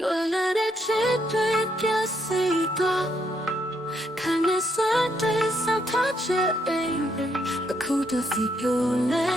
လွန်လာတဲ့ချစ်တွေပြည့်စုံတော့ခံရစတဲ့စောင့်ထားချက်အိမ်အခုတည်းစီပြလဲ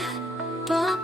တော့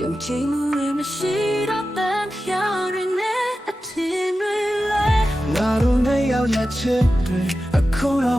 ယုံကြည်မှုတွေမရှိတော့တဲ့ဖြာရနေအထင်တွေလဲငါတို့နဲ့ရောက်လက်ချစ်တွေအခုတော့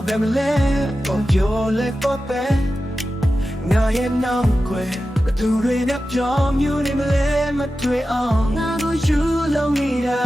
ပဲမလဲပုံပြောလဲပေါ့ပဲငါရဲ့နောက်ွယ်ဘသူတွေနဲ့ပြောမျိုးနေမလဲမတွေ့အောင်ငါတို့ယူလုံးနေတာ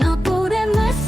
No pude más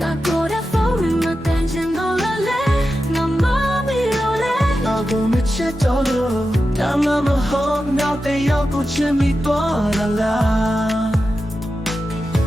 no pude formar tensiendo la ley no mami lo le ငါကိုမချစ်တော့လို့ဒါမှမဟုတ်နောက်တဲ့ရောက်ကိုချင်မိတော့လာလား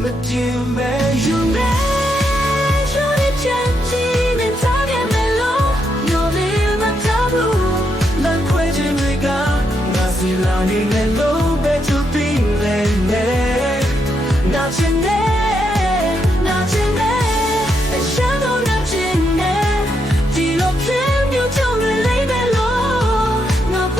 မတင်မဲ you me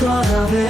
သွားတာပဲ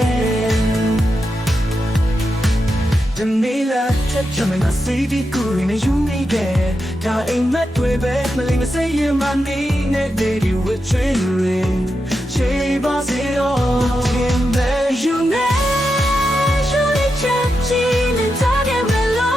ဒီနေ့လာချက်ချင်မငါစီဒီကူရင်းနဲ့ယူနေတယ်ဒါအိမ်မက်တွေပဲမလေးမစိတ်ရင်မနေနဲ့ Lady with train ချေပါစေတော့တင်ပဲ you me yo le chanti me tagge me lo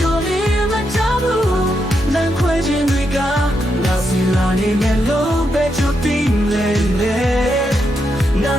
no le ma tabu လမ်းခွဲခြင်းတွေကငါစီလာနေမယ်လို့ပဲချူပြီးလေလေနာ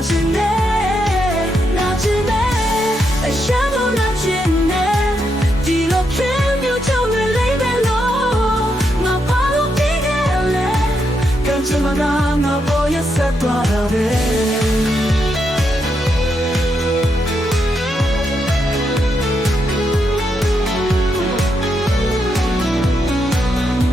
ကံချင်မကငါပေါ်ရဆက်သွားတာပဲ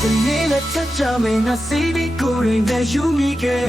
ဒီနေ့လက်ချက်ချမင်းငါစီဒီကိုရင်းနဲ့ယူမိခဲ့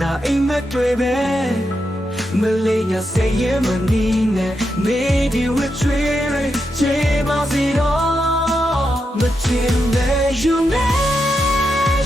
ဒါအိမ်မက်တွေပဲ မလေးရစေရမနီနဲ့ Maybe we trade ချေပါစီတော့မချင်လေ you me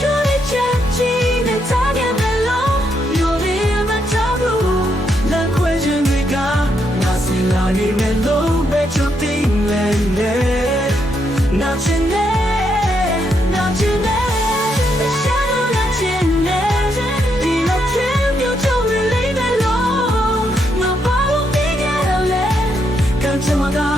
yo le chanti me tagge me lo no le ma tabu လမ်းခွဲခြင်းတွေကငါစီလာနေမယ်လို့ပဲချူတင်လေလေနာချင်နေ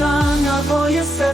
သွားတာပဲ